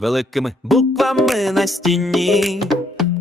великими буквами на стіні.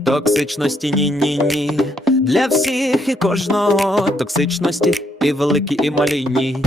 Токсичності ні-ні-ні. Для всіх і кожного токсичності і великі, і малі ні.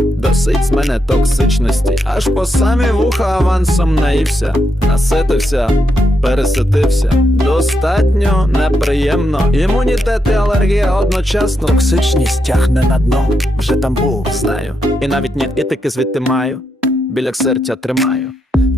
Досить з мене токсичності, аж по самі вуха авансом наївся, наситився, переситився. Достатньо неприємно. Імунітет і алергія одночасно. Токсичність тягне на дно, вже там був. Знаю, і навіть ні етики звідти маю, біля серця тримаю.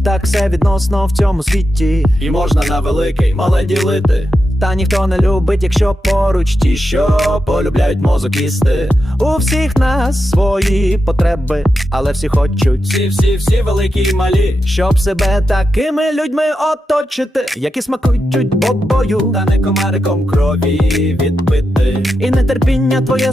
Так все відносно в цьому світі. І можна на велике й мале ділити. Та ніхто не любить, якщо поруч ті, що полюбляють мозок їсти. у всіх нас свої потреби, але всі хочуть, Всі, всі, всі великі й малі. щоб себе такими людьми оточити, які смакують бобою, Та не комариком крові відбити. і нетерпіння твоє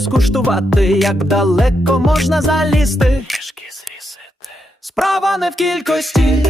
скуштувати, як далеко можна залізти. Кишки. Справа не в кількості,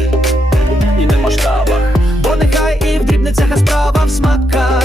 І не в масштабах. бо нехай і в дрібницях, а справа в смаках.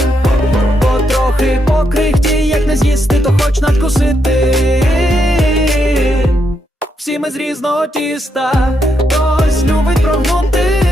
Потрохи по крихті, як не з'їсти, то хоч надкусити. Всі ми з різного тіста, хтось любить прогнути,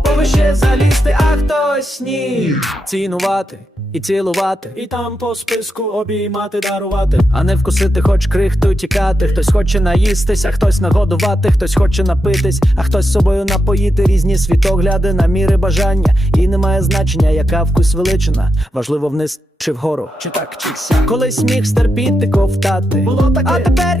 повище залізти, а хтось ні. Цінувати і цілувати, І там по списку обіймати, дарувати. а не вкусити, хоч крихту тікати. Хтось хоче наїстись, а хтось нагодувати, хтось хоче напитись, а хтось собою напоїти різні світогляди, наміри бажання. І немає значення, яка вкус величина. Важливо вниз чи вгору. Чи так, чи сяк. Колись міг стерпіти, ковтати. Було таке. А тепер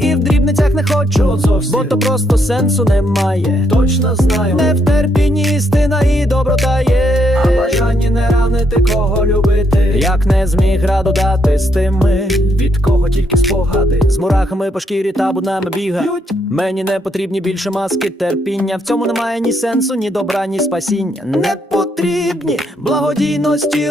і в дрібницях не хочу. Зовсім. Бо то просто сенсу немає. Точно знаю. Не в терпінні істина і доброта є. А бажання не ранити кого любити. Як не зміг раду дати з тими, Від кого тільки спогади. з мурахами по шкірі та буднами бігають. Мені не потрібні більше маски терпіння. В цьому немає ні сенсу, ні добра, ні спасіння. Не потрібні благодійності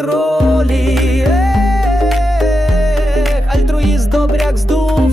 ролі. Ех, альтруїст добряк здувся.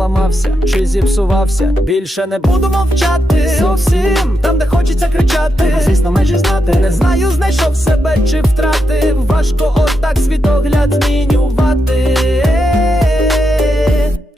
Зламався чи зіпсувався. Більше не буду мовчати. Зовсім там, де хочеться кричати. Звісно, межі знати. Не знаю, знайшов себе чи втратив. Важко отак світогляд змінювати.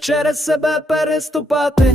Через себе переступати.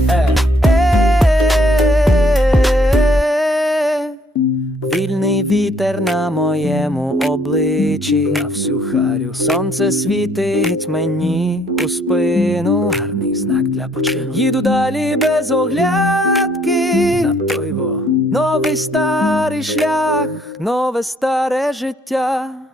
Вітер на моєму обличчі. На всю харю. Сонце світить мені у спину. Гарний знак для почину. Їду далі без оглядки. На той во. Новий старий шлях, нове старе життя.